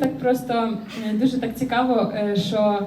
Так просто е, дуже так цікаво, е, що,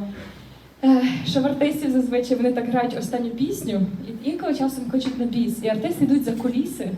е, що в артистів зазвичай вони так грають останню пісню, і інколи часом хочуть на біс. І артисти йдуть за куліси,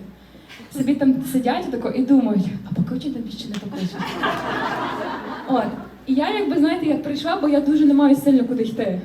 собі там сидять тако і думають, а покочуть на біс чи не покочуть. От. І я, якби знаєте, як прийшла, бо я дуже не маю сильно куди йти.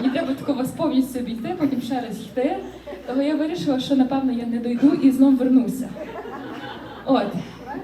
Мені треба тако вас повністю обійти, потім ще раз йти. Того я вирішила, що напевно я не дойду і знов вернуся. От,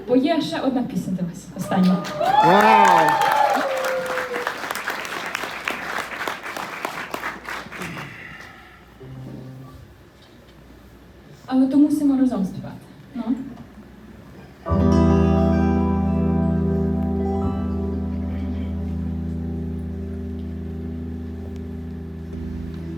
бо є ще одна пісня до вас. Остання. Вау! Але то мусимо разом співати. Ну.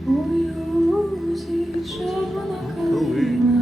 Ой, у червона калина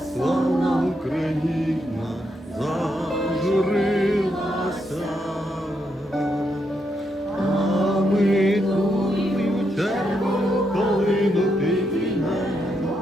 славна Україна зажурилася, а ми тую червону калину підіймемо,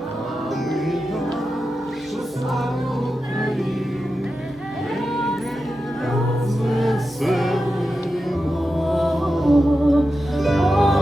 а ми нашу славну Україну розвеселимо.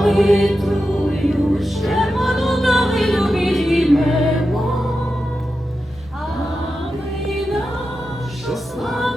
Молитвую, червону нашу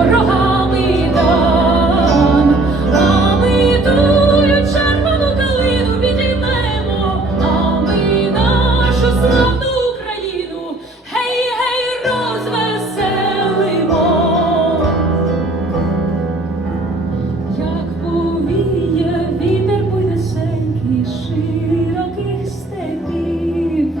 Як повіє вітер буйнесенький широких степів,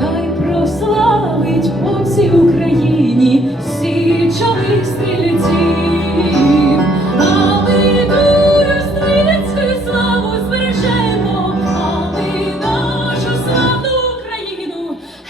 та прославить по Україні січових стрільців. А ми тую стріляцьку славу збережемо, а ми нашу славну Україну,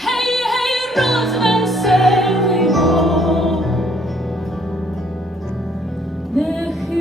гей, гей, розвеселимо.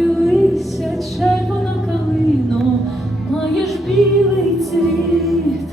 Не хилися, червона калино, маєш білий цвіт,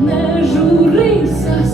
не журися,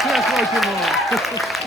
Ще хочемо.